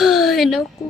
Ay, naku.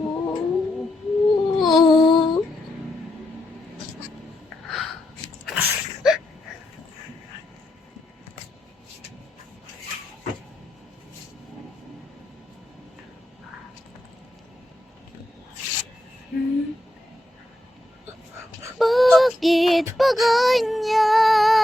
Bakit pa ganyan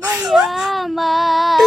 mayaman,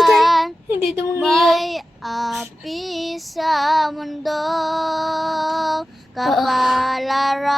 Hindi ito may api sa mundo, kapalaran.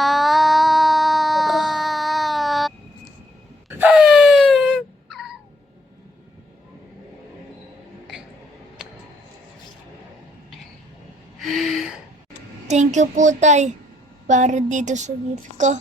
Thank you po, Tay. Para dito sa gift ko.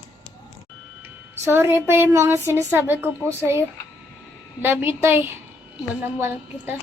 Sorry pa yung mga sinasabi ko po sa'yo. Love you, kita.